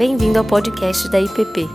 Bem-vindo ao podcast da IPP.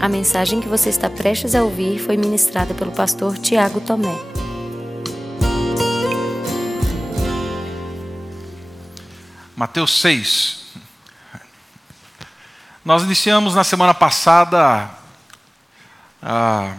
A mensagem que você está prestes a ouvir foi ministrada pelo pastor Tiago Tomé. Mateus 6. Nós iniciamos na semana passada ah,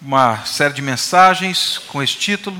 uma série de mensagens com esse título: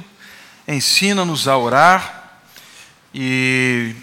Ensina-nos a orar. E,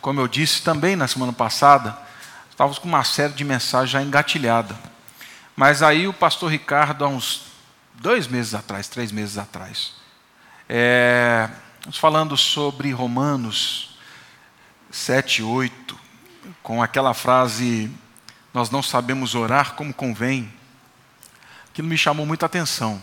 como eu disse também na semana passada, estávamos com uma série de mensagens já engatilhada. Mas aí o pastor Ricardo, há uns dois meses atrás, três meses atrás, é, falando sobre Romanos 7, 8, com aquela frase: Nós não sabemos orar como convém. Aquilo me chamou muita atenção.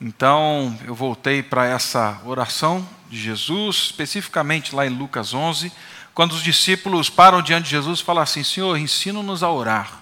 Então eu voltei para essa oração de Jesus, especificamente lá em Lucas 11, quando os discípulos param diante de Jesus e falam assim: Senhor, ensina-nos a orar.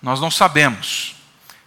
Nós não sabemos.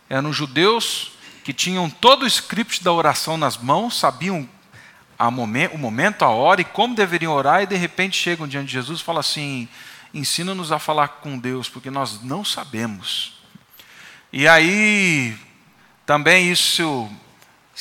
Eram judeus que tinham todo o script da oração nas mãos, sabiam o momento, a hora e como deveriam orar, e de repente chegam diante de Jesus e falam assim: ensina-nos a falar com Deus, porque nós não sabemos. E aí, também isso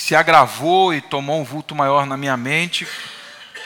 se agravou e tomou um vulto maior na minha mente,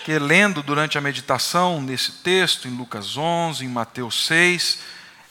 que lendo durante a meditação nesse texto, em Lucas 11, em Mateus 6,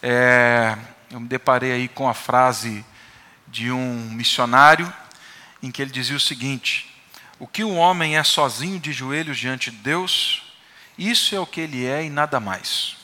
é, eu me deparei aí com a frase de um missionário, em que ele dizia o seguinte: O que um homem é sozinho de joelhos diante de Deus, isso é o que ele é e nada mais.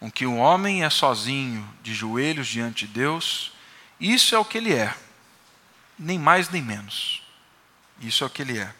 O que um homem é sozinho de joelhos diante de Deus, isso é o que ele é nem mais nem menos. Isso é o que ele é.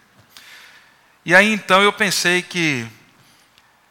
E aí então eu pensei que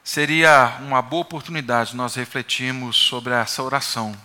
seria uma boa oportunidade nós refletirmos sobre essa oração.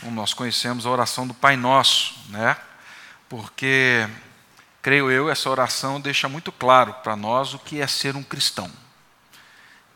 Como nós conhecemos a oração do Pai Nosso, né? Porque creio eu, essa oração deixa muito claro para nós o que é ser um cristão.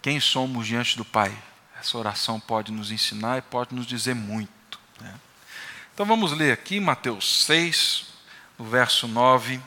Quem somos diante do Pai? Essa oração pode nos ensinar e pode nos dizer muito. Né? Então vamos ler aqui Mateus 6, no verso 9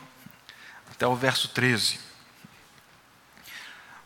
até o verso 13.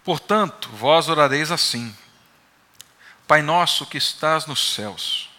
Portanto, vós orareis assim: Pai nosso que estás nos céus,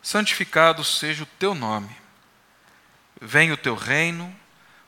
santificado seja o teu nome. Venha o teu reino,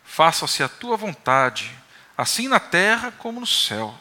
faça-se a tua vontade, assim na terra como no céu.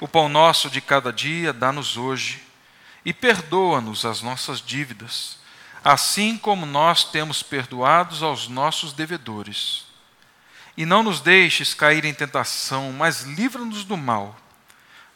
O pão nosso de cada dia dá-nos hoje, e perdoa-nos as nossas dívidas assim como nós temos perdoados aos nossos devedores. E não nos deixes cair em tentação, mas livra-nos do mal,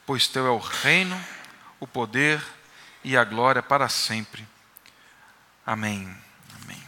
pois teu é o reino, o poder e a glória para sempre. Amém. Amém.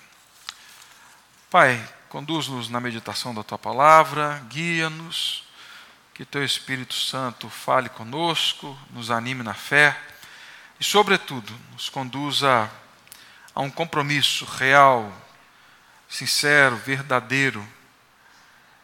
Pai, conduz-nos na meditação da tua palavra, guia-nos, que teu Espírito Santo fale conosco, nos anime na fé e, sobretudo, nos conduza a a um compromisso real, sincero, verdadeiro,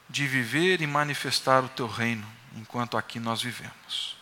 de viver e manifestar o teu reino enquanto aqui nós vivemos.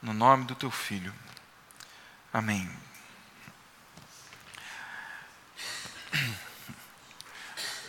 No nome do teu filho. Amém.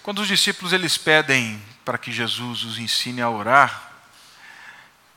Quando os discípulos eles pedem para que Jesus os ensine a orar,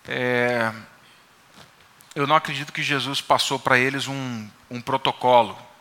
é, eu não acredito que Jesus passou para eles um, um protocolo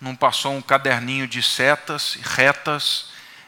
não passou um caderninho de setas, retas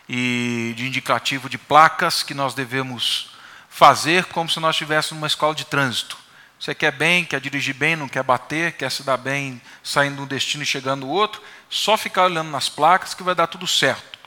e de indicativo de placas que nós devemos fazer como se nós estivéssemos numa escola de trânsito. Você quer bem, quer dirigir bem, não quer bater, quer se dar bem saindo de um destino e chegando no outro, só ficar olhando nas placas que vai dar tudo certo.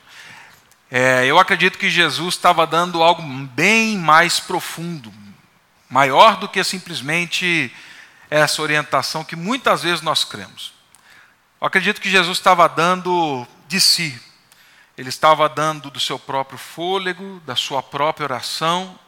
É, eu acredito que Jesus estava dando algo bem mais profundo, maior do que simplesmente essa orientação que muitas vezes nós cremos. Eu acredito que Jesus estava dando de si, ele estava dando do seu próprio fôlego, da sua própria oração.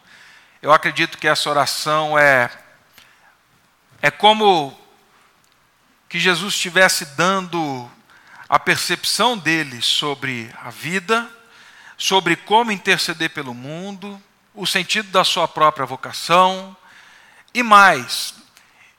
Eu acredito que essa oração é é como que Jesus estivesse dando a percepção dele sobre a vida, sobre como interceder pelo mundo, o sentido da sua própria vocação e mais,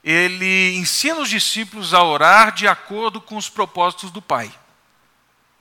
ele ensina os discípulos a orar de acordo com os propósitos do Pai.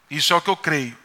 Isso é o que eu creio.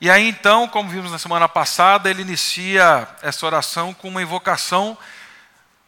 E aí então, como vimos na semana passada, ele inicia essa oração com uma invocação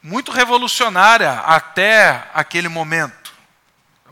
muito revolucionária até aquele momento.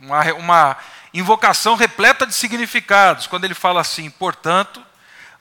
Uma, uma invocação repleta de significados, quando ele fala assim: portanto,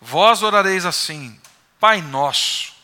vós orareis assim, Pai Nosso.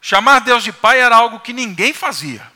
Chamar Deus de Pai era algo que ninguém fazia.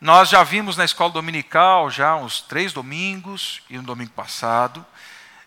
Nós já vimos na escola dominical, já uns três domingos e no domingo passado,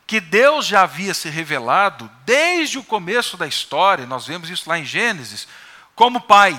que Deus já havia se revelado desde o começo da história, nós vemos isso lá em Gênesis, como Pai.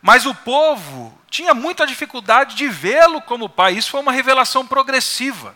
Mas o povo tinha muita dificuldade de vê-lo como Pai. Isso foi uma revelação progressiva.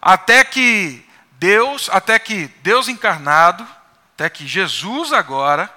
Até que Deus, até que Deus encarnado, até que Jesus agora,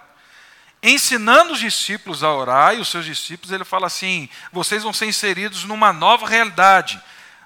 ensinando os discípulos a orar, e os seus discípulos, ele fala assim: vocês vão ser inseridos numa nova realidade,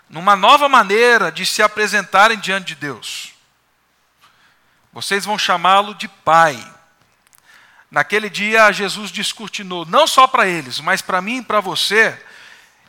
numa nova maneira de se apresentarem diante de Deus. Vocês vão chamá-lo de Pai. Naquele dia, Jesus descortinou, não só para eles, mas para mim e para você,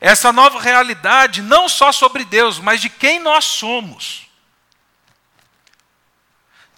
essa nova realidade, não só sobre Deus, mas de quem nós somos.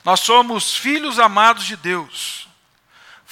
Nós somos filhos amados de Deus.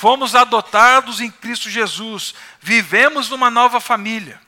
Fomos adotados em Cristo Jesus. Vivemos numa nova família.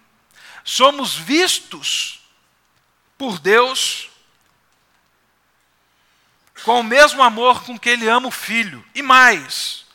Somos vistos por Deus com o mesmo amor com que Ele ama o filho. E mais,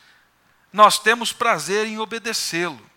nós temos prazer em obedecê-lo.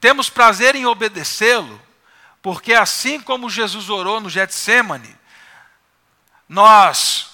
Temos prazer em obedecê-lo, porque assim como Jesus orou no Getsemane, nós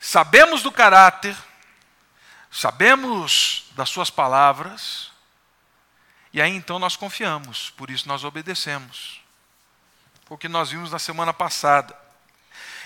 sabemos do caráter, sabemos das suas palavras, e aí então nós confiamos, por isso nós obedecemos. Foi o que nós vimos na semana passada.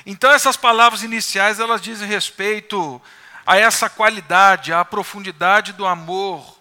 Então essas palavras iniciais, elas dizem respeito a essa qualidade, à profundidade do amor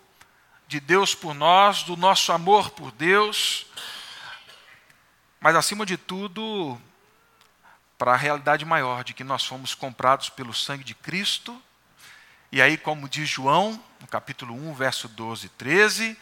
de Deus por nós, do nosso amor por Deus, mas acima de tudo, para a realidade maior de que nós fomos comprados pelo sangue de Cristo. E aí, como diz João, no capítulo 1, verso 12 e 13,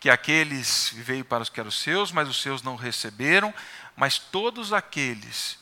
que aqueles veio para os que eram seus, mas os seus não receberam, mas todos aqueles,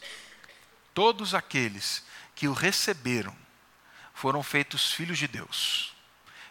todos aqueles que o receberam, foram feitos filhos de Deus.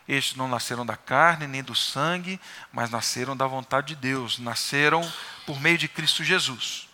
Estes não nasceram da carne nem do sangue, mas nasceram da vontade de Deus, nasceram por meio de Cristo Jesus.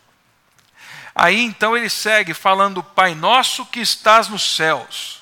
Aí então ele segue falando: Pai nosso que estás nos céus.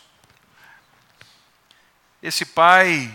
Esse Pai,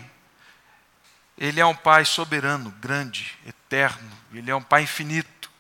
ele é um Pai soberano, grande, eterno, ele é um Pai infinito.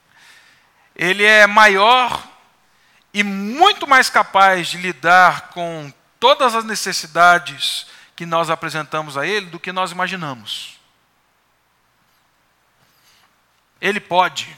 Ele é maior e muito mais capaz de lidar com todas as necessidades que nós apresentamos a Ele do que nós imaginamos. Ele pode,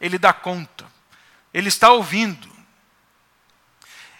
Ele dá conta. Ele está ouvindo.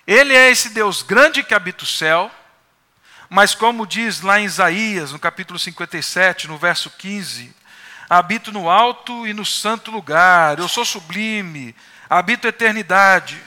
Ele é esse Deus grande que habita o céu, mas como diz lá em Isaías, no capítulo 57, no verso 15, habito no alto e no santo lugar, eu sou sublime, habito a eternidade.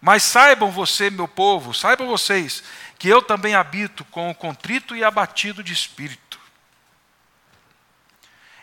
Mas saibam você, meu povo, saibam vocês, que eu também habito com o contrito e abatido de espírito.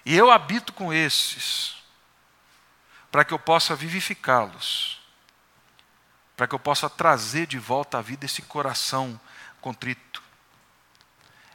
E eu habito com esses, para que eu possa vivificá-los, para que eu possa trazer de volta à vida esse coração contrito.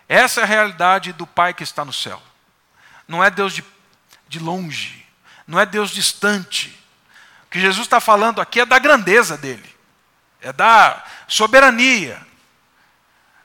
Essa é a realidade do Pai que está no céu. Não é Deus de, de longe, não é Deus distante. O que Jesus está falando aqui é da grandeza dele, é da soberania.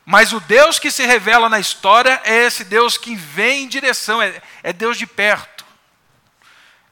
Mas o Deus que se revela na história é esse Deus que vem em direção, é, é Deus de perto.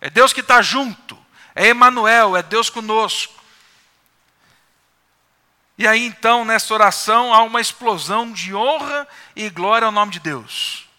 É Deus que está junto. É Emmanuel, é Deus conosco. E aí então, nessa oração, há uma explosão de honra e glória ao nome de Deus.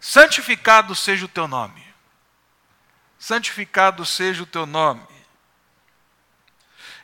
Santificado seja o teu nome. Santificado seja o teu nome.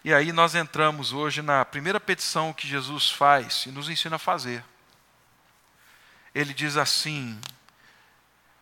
E aí nós entramos hoje na primeira petição que Jesus faz e nos ensina a fazer. Ele diz assim: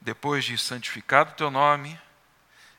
depois de santificado o teu nome,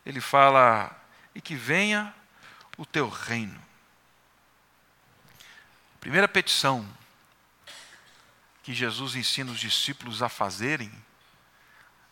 ele fala: e que venha o teu reino. Primeira petição que Jesus ensina os discípulos a fazerem,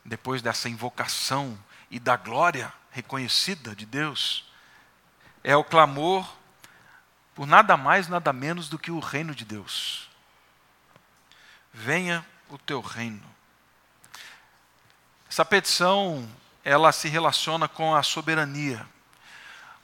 depois dessa invocação e da glória reconhecida de Deus, é o clamor por nada mais, nada menos do que o reino de Deus. Venha o teu reino. Essa petição, ela se relaciona com a soberania,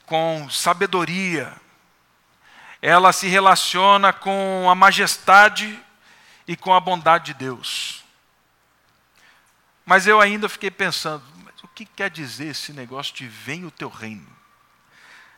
com sabedoria, ela se relaciona com a majestade e com a bondade de Deus. Mas eu ainda fiquei pensando, o que quer dizer esse negócio de vem o teu reino?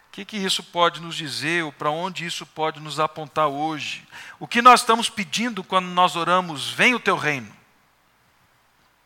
O que, que isso pode nos dizer, ou para onde isso pode nos apontar hoje? O que nós estamos pedindo quando nós oramos, vem o teu reino?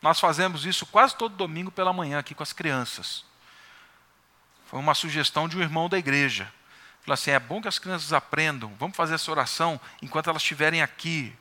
Nós fazemos isso quase todo domingo pela manhã aqui com as crianças. Foi uma sugestão de um irmão da igreja. Falou assim: é bom que as crianças aprendam, vamos fazer essa oração enquanto elas estiverem aqui.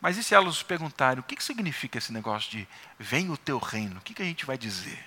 Mas e se elas nos perguntarem o que, significa esse negócio de vem o teu reino? O que a gente vai dizer?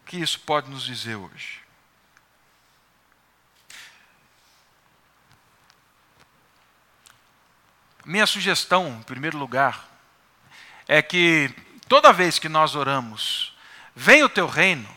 O que isso pode nos dizer hoje? Minha sugestão, em primeiro lugar, é que toda vez que nós oramos, vem o teu reino,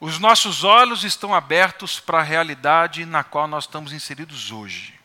os nossos olhos estão abertos para a realidade na qual nós estamos inseridos hoje.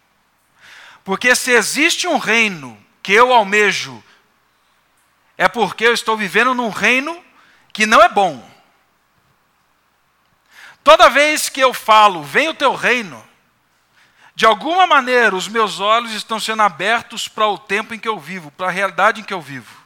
Porque se existe um reino que eu almejo, é porque eu estou vivendo num reino que não é bom. Toda vez que eu falo, vem o teu reino, de alguma maneira os meus olhos estão sendo abertos para o tempo em que eu vivo, para a realidade em que eu vivo.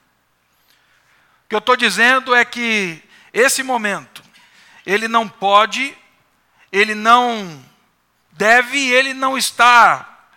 O que eu estou dizendo é que esse momento, ele não pode, ele não deve, ele não está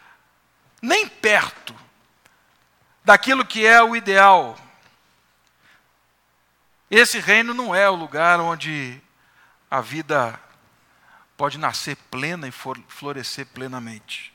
nem perto daquilo que é o ideal. Esse reino não é o lugar onde a vida pode nascer plena e florescer plenamente.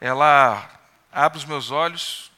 Ela abre os meus olhos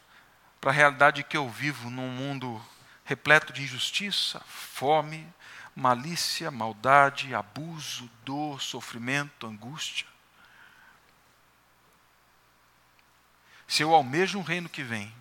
para a realidade que eu vivo num mundo repleto de injustiça, fome, malícia, maldade, abuso, dor, sofrimento, angústia. Se eu almejo um reino que vem,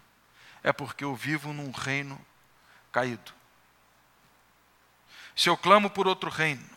é porque eu vivo num reino caído. Se eu clamo por outro reino,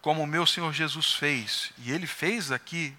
como o meu Senhor Jesus fez, e ele fez aqui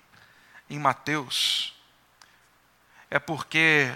em Mateus, é porque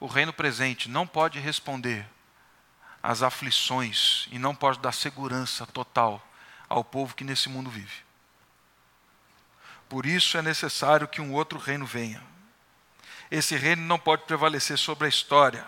o reino presente não pode responder às aflições e não pode dar segurança total ao povo que nesse mundo vive. Por isso é necessário que um outro reino venha esse reino não pode prevalecer sobre a história.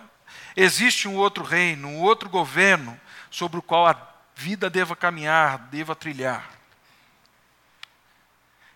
Existe um outro reino, um outro governo sobre o qual a vida deva caminhar, deva trilhar.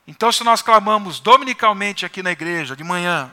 Então, se nós clamamos dominicalmente aqui na igreja, de manhã,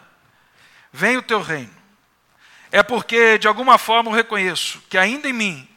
vem o teu reino, é porque, de alguma forma, eu reconheço que ainda em mim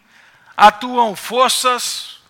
atuam forças,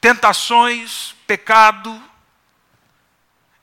tentações, pecado,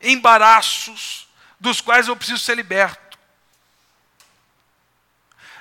embaraços, dos quais eu preciso ser liberto.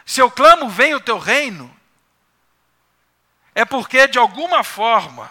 Se eu clamo, vem o teu reino, é porque de alguma forma,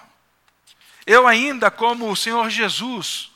eu ainda, como o Senhor Jesus,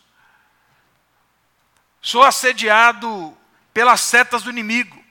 sou assediado pelas setas do inimigo,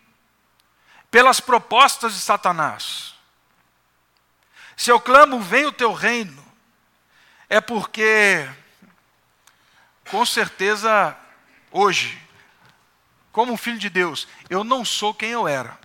pelas propostas de Satanás. Se eu clamo, vem o teu reino, é porque, com certeza, hoje, como filho de Deus, eu não sou quem eu era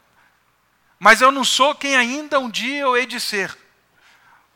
mas eu não sou quem ainda um dia eu hei de ser,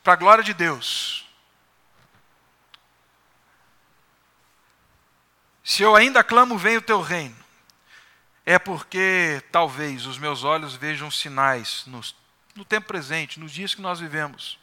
para a glória de Deus. Se eu ainda clamo, vem o teu reino, é porque talvez os meus olhos vejam sinais no, tempo presente, nos dias que nós vivemos,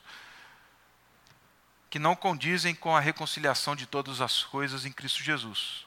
que não condizem com a reconciliação de todas as coisas em Cristo Jesus.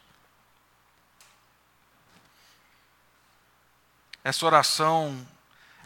Essa oração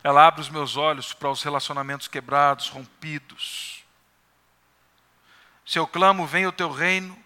ela abre os meus olhos para os relacionamentos quebrados, rompidos. Se eu clamo, vem o teu reino,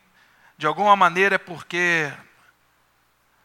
de alguma maneira é porque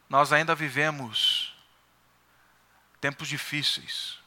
nós ainda vivemos tempos difíceis,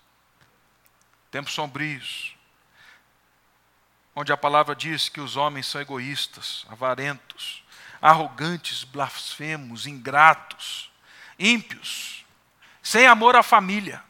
tempos sombrios, onde a palavra diz que os homens são egoístas, avarentos, arrogantes, blasfemos, ingratos, ímpios, sem amor à família.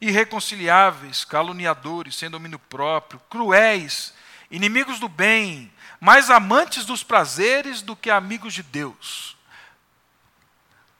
irreconciliáveis, caluniadores, sem domínio próprio, cruéis, inimigos do bem, mais amantes dos prazeres do que amigos de Deus.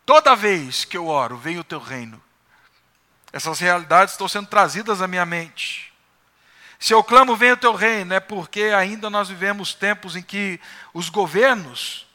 Toda vez que eu oro, vem o teu reino. Essas realidades estão sendo trazidas à minha mente. Se eu clamo, vem o teu reino, é porque ainda nós vivemos tempos em que os governos,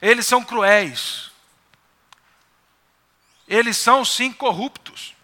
eles são cruéis. Eles são sim corruptos.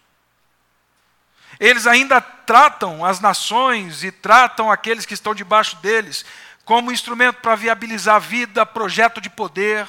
Eles ainda tratam as nações e tratam aqueles que estão debaixo deles como instrumento para viabilizar a vida, projeto de poder,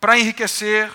para enriquecer.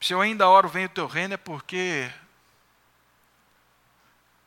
Se eu ainda oro, vem o teu reino, é porque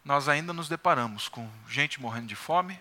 nós ainda nos deparamos com gente morrendo de fome,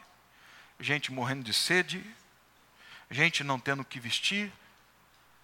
gente morrendo de sede, gente não tendo o que vestir,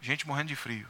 gente morrendo de frio.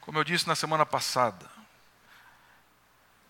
Como eu disse na semana passada,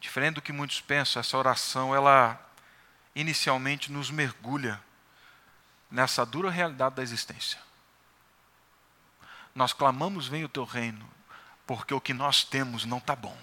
diferente do que muitos pensam, essa oração, ela inicialmente nos mergulha nessa dura realidade da existência. Nós clamamos, vem o teu reino, porque o que nós temos não está bom.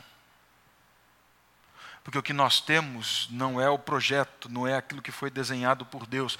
Porque o que nós temos não é o projeto, não é aquilo que foi desenhado por Deus.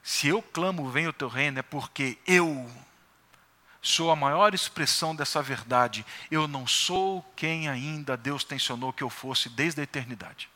Se eu clamo, vem o teu reino, é porque eu sou a maior expressão dessa verdade. Eu não sou quem ainda Deus tensionou que eu fosse desde a eternidade.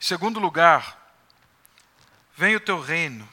Em segundo lugar, vem o teu reino.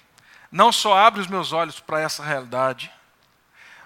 Não só abre os meus olhos para essa realidade,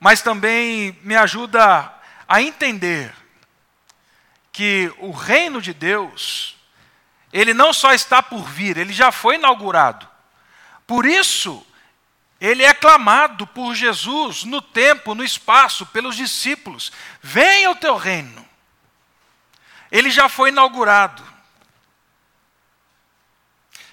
mas também me ajuda a entender que o reino de Deus ele não só está por vir, ele já foi inaugurado. Por isso, ele é clamado por Jesus no tempo, no espaço, pelos discípulos: venha o teu reino. Ele já foi inaugurado.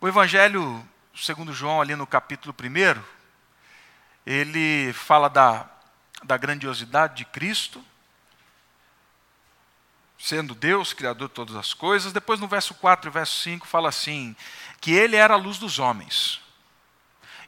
O Evangelho segundo João, ali no capítulo 1, ele fala da, da grandiosidade de Cristo, sendo Deus, Criador de todas as coisas. Depois, no verso 4 e verso 5, fala assim: que ele era a luz dos homens.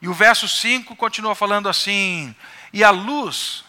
E o verso 5 continua falando assim: e a luz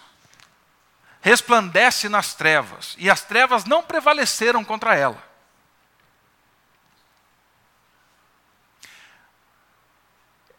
resplandece nas trevas, e as trevas não prevaleceram contra ela.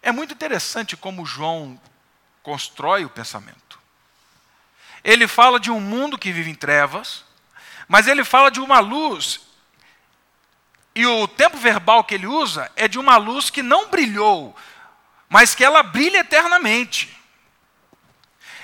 É muito interessante como João constrói o pensamento. Ele fala de um mundo que vive em trevas, mas ele fala de uma luz, e o tempo verbal que ele usa é de uma luz que não brilhou, mas que ela brilha eternamente.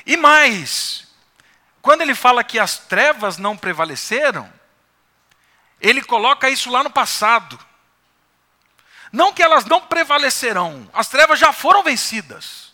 E mais, quando ele fala que as trevas não prevaleceram, ele coloca isso lá no passado. Não que elas não prevalecerão, as trevas já foram vencidas.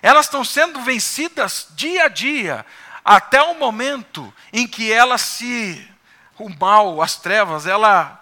Elas estão sendo vencidas dia a dia, até o momento em que ela se o mal, as trevas, ela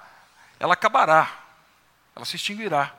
ela acabará. Ela se extinguirá.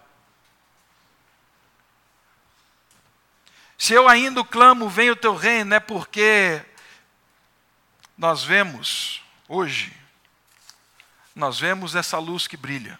Se eu ainda clamo, vem o teu reino, é porque nós vemos hoje nós vemos essa luz que brilha.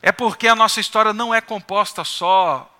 É porque a nossa história não é composta só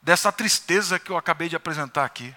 dessa tristeza que eu acabei de apresentar aqui.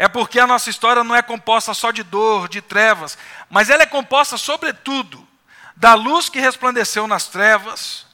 É porque a nossa história não é composta só de dor, de trevas, mas ela é composta, sobretudo, da luz que resplandeceu nas trevas,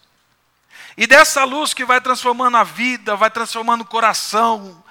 e dessa luz que vai transformando a vida, vai transformando o coração,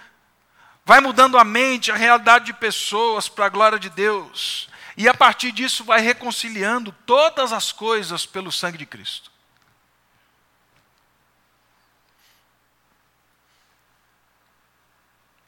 vai mudando a mente, a realidade de pessoas para a glória de Deus, e a partir disso vai reconciliando todas as coisas pelo sangue de Cristo.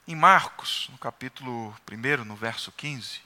Em Marcos, no capítulo 1, no verso 15,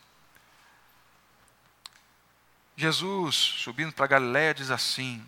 Jesus, subindo para Galiléia, diz assim: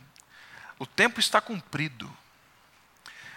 O tempo está cumprido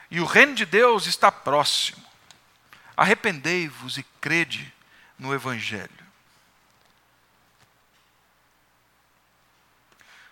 e o reino de Deus está próximo. Arrependei-vos e crede no Evangelho.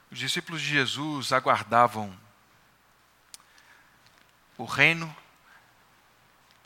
Os discípulos de Jesus aguardavam o reino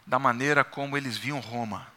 da maneira como eles viam Roma.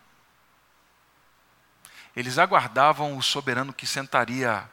Eles aguardavam o soberano que sentaria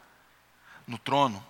no trono.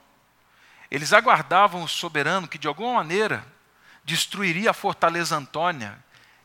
Eles aguardavam o soberano que, de alguma maneira, destruiria a fortaleza Antônia,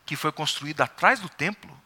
que foi construída atrás do templo,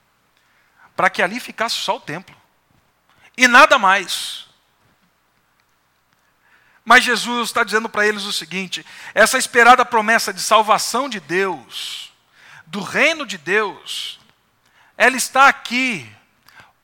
para que ali ficasse só o templo. E nada mais. Mas Jesus está dizendo para eles o seguinte: essa esperada promessa de salvação de Deus, do reino de Deus, ela está aqui,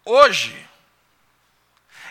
hoje.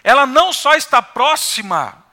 Ela não só está próxima,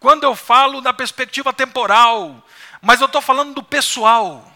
quando eu falo da perspectiva temporal, mas eu estou falando do pessoal,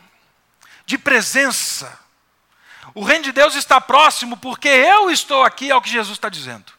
de presença. O reino de Deus está próximo porque eu estou aqui, é o que Jesus está dizendo.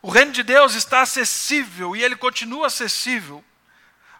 O reino de Deus está acessível e ele continua acessível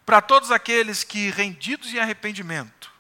para todos aqueles que, rendidos em arrependimento,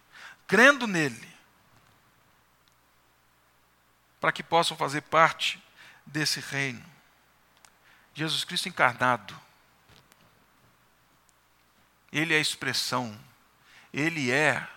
crendo nele, para que possam fazer parte desse reino. Jesus Cristo encarnado, ele é a expressão, ele é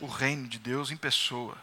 o reino de Deus em pessoa.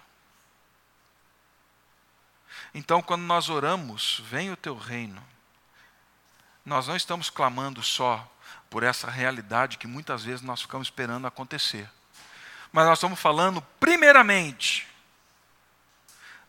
Então, quando nós oramos, vem o teu reino, nós não estamos clamando só por essa realidade que muitas vezes nós ficamos esperando acontecer, mas nós estamos falando, primeiramente,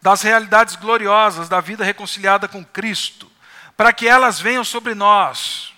das realidades gloriosas da vida reconciliada com Cristo, para que elas venham sobre nós,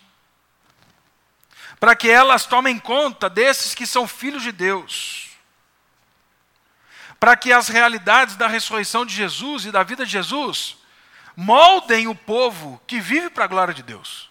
para que elas tomem conta desses que são filhos de Deus para que as realidades da ressurreição de Jesus e da vida de Jesus moldem o povo que vive para a glória de Deus.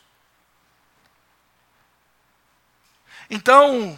Então,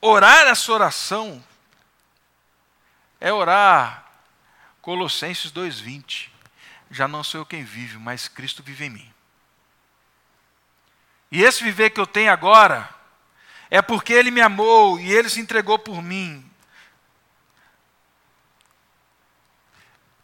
orar essa oração é orar Colossenses 2:20. Já não sou eu quem vive, mas Cristo vive em mim. E esse viver que eu tenho agora é porque ele me amou e ele se entregou por mim.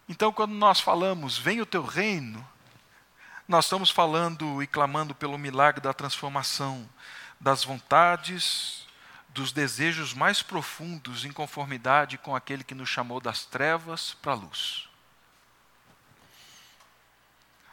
Então, quando nós falamos, vem o teu reino, nós estamos falando e clamando pelo milagre da transformação das vontades, dos desejos mais profundos em conformidade com aquele que nos chamou das trevas para a luz.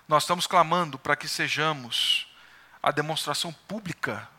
Nós estamos clamando para que sejamos a demonstração pública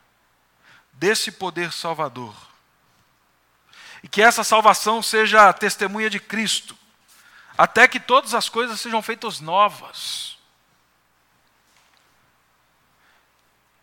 desse poder salvador. E que essa salvação seja a testemunha de Cristo até que todas as coisas sejam feitas novas.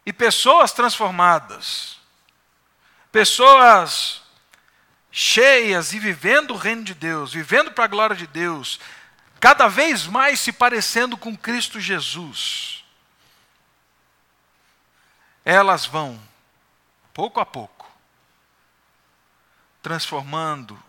E pessoas transformadas, pessoas cheias e vivendo o reino de Deus, vivendo para a glória de Deus, cada vez mais se parecendo com Cristo Jesus, elas vão, pouco a pouco, transformando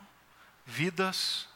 vidas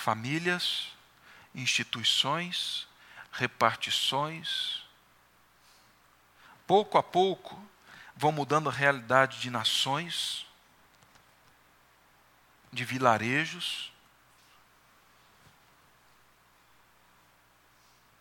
famílias, instituições, repartições. Pouco a pouco vão mudando a realidade de nações, de vilarejos.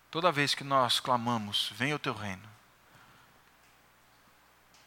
Toda vez que nós clamamos, venha o teu reino,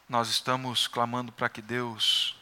nós estamos clamando para que Deus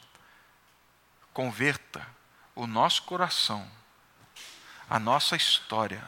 converta o nosso coração a nossa história,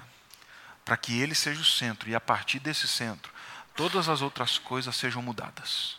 para que Ele seja o centro e a partir desse centro, todas as outras coisas sejam mudadas.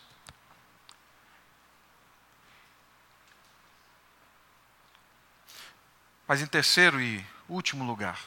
Mas em terceiro e último lugar,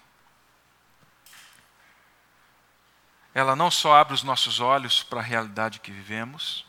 ela não só abre os nossos olhos para a realidade que vivemos,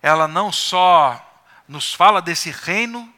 ela não só nos fala desse reino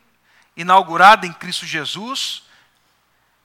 inaugurado em Cristo Jesus,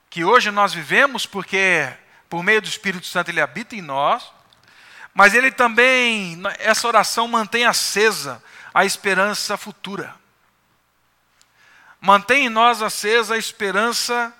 que hoje nós vivemos, porque por meio do Espírito Santo ele habita em nós, mas ele também, essa oração mantém acesa a esperança futura. Mantém em nós acesa a esperança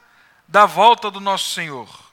da volta do nosso Senhor.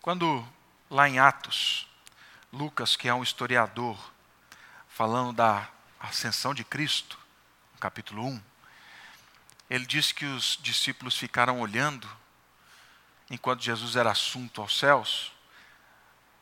Quando lá em Atos, Lucas, que é um historiador, falando da ascensão de Cristo, capítulo 1, ele diz que os discípulos ficaram olhando enquanto Jesus era assunto aos céus.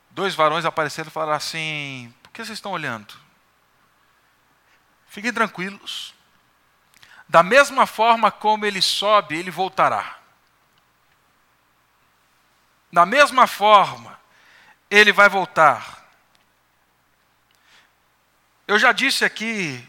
Dois varões apareceram e falaram assim: Por que vocês estão olhando? Fiquem tranquilos. Da mesma forma como ele sobe, ele voltará. Da mesma forma, ele vai voltar. Eu já disse aqui,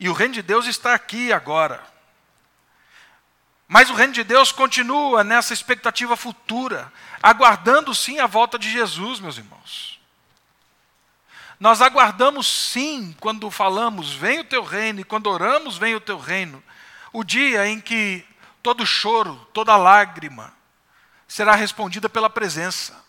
e o reino de Deus está aqui agora. Mas o reino de Deus continua nessa expectativa futura, aguardando sim a volta de Jesus, meus irmãos. Nós aguardamos sim, quando falamos, vem o teu reino, e quando oramos, vem o teu reino, o dia em que todo choro, toda lágrima será respondida pela presença.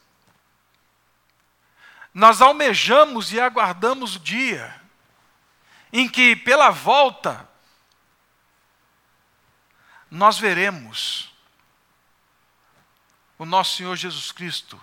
Nós almejamos e aguardamos o dia em que, pela volta, nós veremos o nosso Senhor Jesus Cristo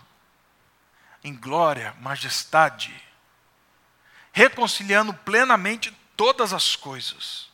em glória, majestade, reconciliando plenamente todas as coisas.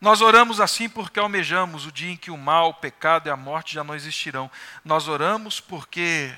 Nós oramos assim porque almejamos o dia em que o mal, o pecado e a morte já não existirão. Nós oramos porque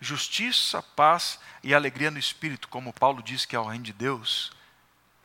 justiça, paz e alegria no espírito, como Paulo diz que é o reino de Deus,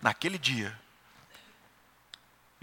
naquele dia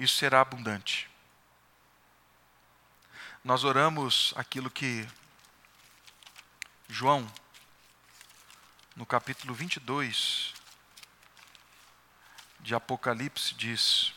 isso será abundante. Nós oramos aquilo que João, no capítulo 22 de Apocalipse, diz: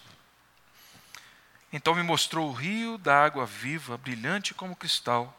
Então me mostrou o rio da água viva, brilhante como cristal,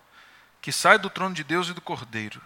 que sai do trono de Deus e do Cordeiro.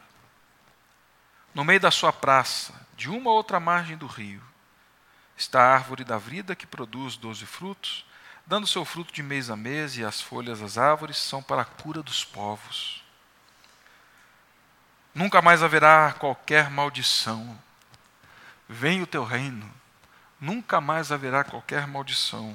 No meio da sua praça, de uma a outra margem do rio, Está a árvore da vida que produz doze frutos, dando seu fruto de mês a mês, e as folhas das árvores são para a cura dos povos. Nunca mais haverá qualquer maldição. Vem o teu reino. Nunca mais haverá qualquer maldição.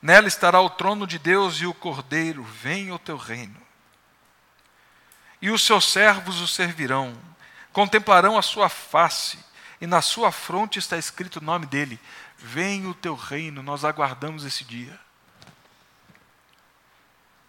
Nela estará o trono de Deus e o Cordeiro. Vem o teu reino. E os seus servos o servirão. Contemplarão a sua face e na sua fronte está escrito o nome dele: Vem o teu reino, nós aguardamos esse dia.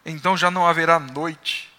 Então já não haverá noite,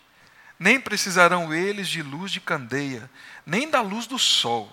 nem precisarão eles de luz de candeia, nem da luz do sol,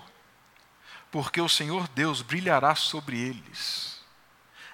porque o Senhor Deus brilhará sobre eles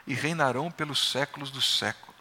e reinarão pelos séculos dos séculos.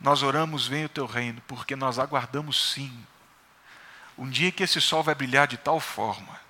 Nós oramos, vem o teu reino, porque nós aguardamos sim. Um dia que esse sol vai brilhar de tal forma,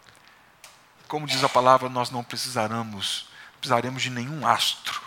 como diz a palavra, nós não precisaremos, precisaremos de nenhum astro.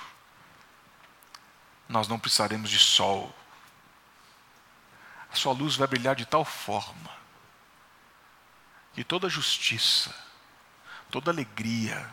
Nós não precisaremos de sol. A sua luz vai brilhar de tal forma que toda justiça, toda alegria,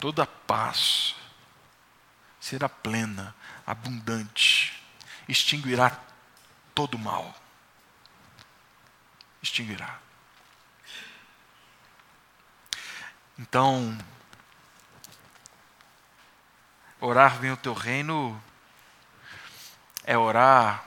toda paz será plena, abundante extinguirá todo o mal. Extinguirá. Então, orar vem o teu reino é orar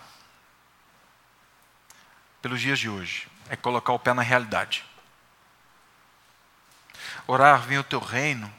pelos dias de hoje, é colocar o pé na realidade. Orar vem o teu reino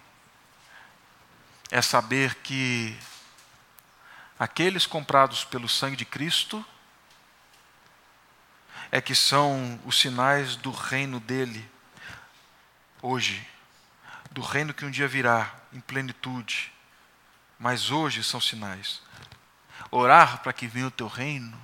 é saber que aqueles comprados pelo sangue de Cristo é que são os sinais do reino dele hoje, do reino que um dia virá em plenitude, mas hoje são sinais. Orar para que venha o teu reino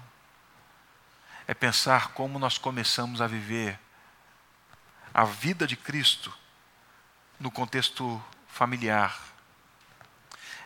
é pensar como nós começamos a viver a vida de Cristo no contexto familiar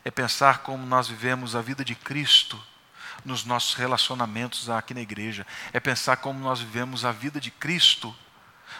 é pensar como nós vivemos a vida de Cristo nos nossos relacionamentos aqui na igreja, é pensar como nós vivemos a vida de Cristo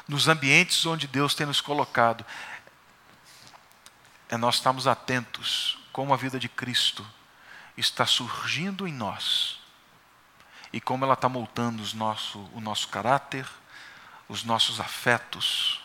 nos ambientes onde Deus tem nos colocado. É nós estarmos atentos como a vida de Cristo está surgindo em nós e como ela está moldando os nosso, o nosso caráter, os nossos afetos,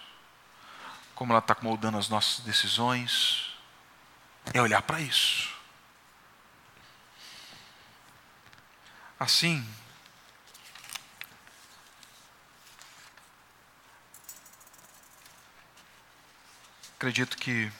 como ela está moldando as nossas decisões é olhar para isso. Assim, acredito que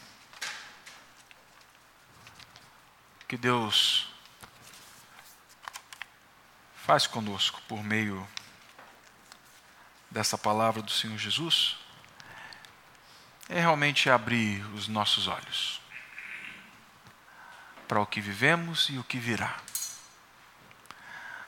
que Deus faz conosco por meio dessa palavra do Senhor Jesus é realmente abrir os nossos olhos para o que vivemos e o que virá,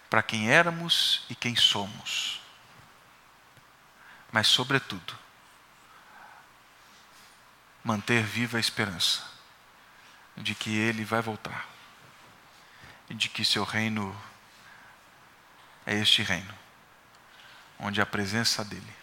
para quem éramos e quem somos, mas, sobretudo, manter viva a esperança de que Ele vai voltar e de que seu reino é este reino, onde a presença dEle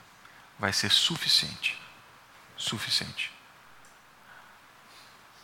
vai ser suficiente suficiente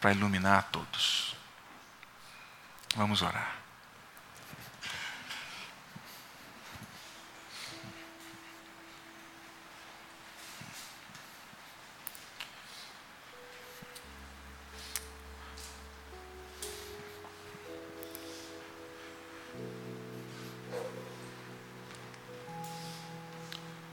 para iluminar a todos. Vamos orar.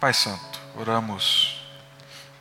Pai Santo, oramos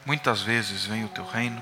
Muitas vezes vem o teu reino.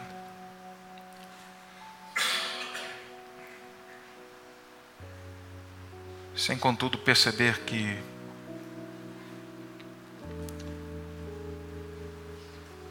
Sem contudo perceber que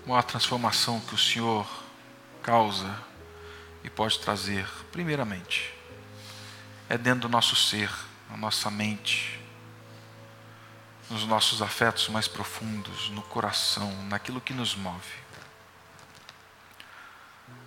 a maior transformação que o Senhor causa e pode trazer, primeiramente, é dentro do nosso ser, na nossa mente, nos nossos afetos mais profundos, no coração, naquilo que nos move.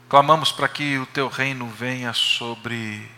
Clamamos para que o teu reino venha sobre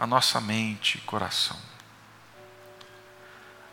a nossa mente e coração.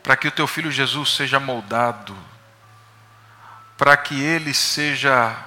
Para que o teu filho Jesus seja moldado, para que ele seja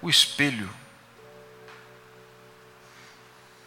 o espelho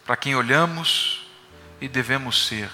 para quem olhamos e devemos ser.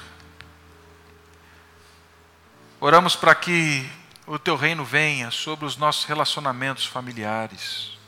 Oramos para que o teu reino venha sobre os nossos relacionamentos familiares.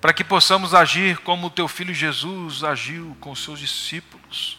Para que possamos agir como o teu filho Jesus agiu com os seus discípulos,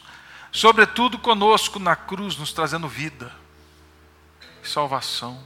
sobretudo conosco na cruz, nos trazendo vida e salvação.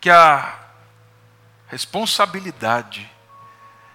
Que a responsabilidade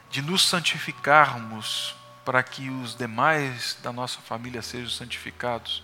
de nos santificarmos para que os demais da nossa família sejam santificados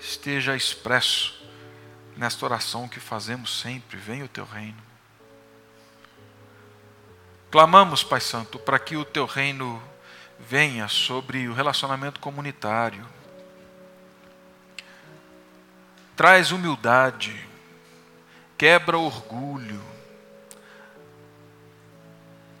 esteja expresso nesta oração que fazemos sempre: venha o teu reino. Clamamos, Pai Santo, para que o teu reino venha sobre o relacionamento comunitário. Traz humildade, quebra orgulho,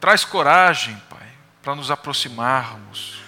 traz coragem, Pai, para nos aproximarmos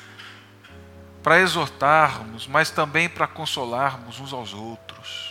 para exortarmos, mas também para consolarmos uns aos outros.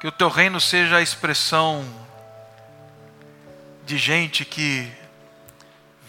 Que o teu reino seja a expressão de gente que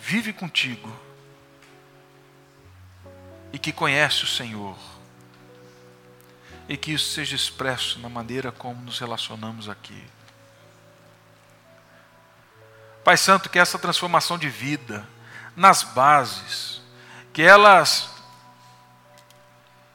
vive contigo e que conhece o Senhor. E que isso seja expresso na maneira como nos relacionamos aqui. Pai Santo, que essa transformação de vida, nas bases, que elas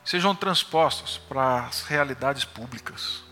sejam transpostas para as realidades públicas.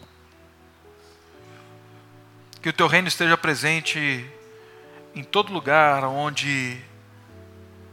Que o teu reino esteja presente em todo lugar onde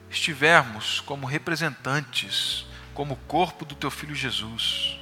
estivermos como representantes, como corpo do teu filho Jesus.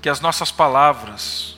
Que as nossas palavras,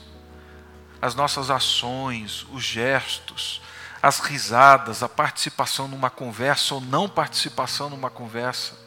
as nossas ações, os gestos, as risadas, a participação numa conversa ou não participação numa conversa.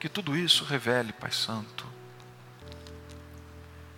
Que tudo isso revele, Pai Santo,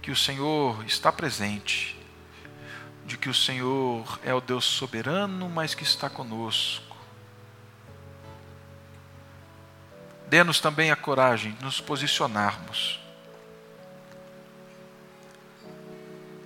que o Senhor está presente, de que o Senhor é o Deus soberano, mas que está conosco. Dê-nos também a coragem de nos posicionarmos.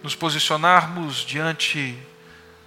Nos posicionarmos diante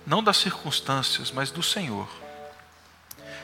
não das circunstâncias, mas do Senhor.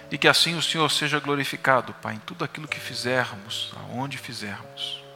E que assim o Senhor seja glorificado, Pai, em tudo aquilo que fizermos, aonde fizermos.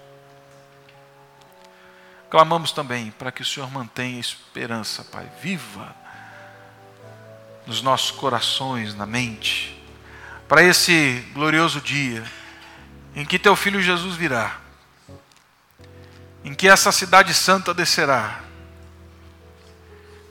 Clamamos também para que o Senhor mantenha esperança, Pai, viva nos nossos corações, na mente, para esse glorioso dia em que Teu Filho Jesus virá, em que essa cidade santa descerá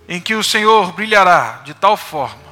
em que o Senhor brilhará de tal forma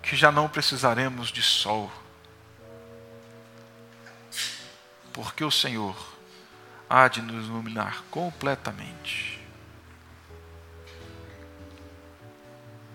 que já não precisaremos de sol, porque o Senhor há de nos iluminar completamente.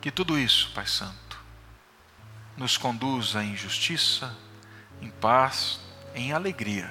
Que tudo isso, Pai Santo, nos conduza em justiça, em paz, em alegria,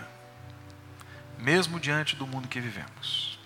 mesmo diante do mundo que vivemos.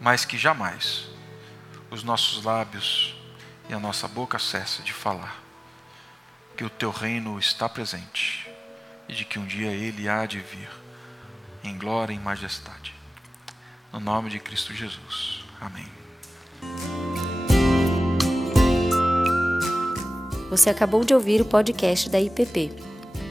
Mas que jamais os nossos lábios e a nossa boca cesse de falar que o teu reino está presente e de que um dia ele há de vir em glória e majestade. No nome de Cristo Jesus. Amém. Você acabou de ouvir o podcast da IPP.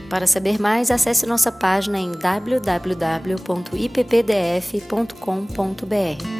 Para saber mais, acesse nossa página em www.ippdf.com.br.